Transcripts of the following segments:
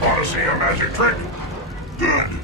Wanna see a magic trick. Good!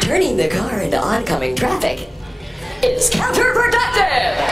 Turning the car into oncoming traffic is counterproductive!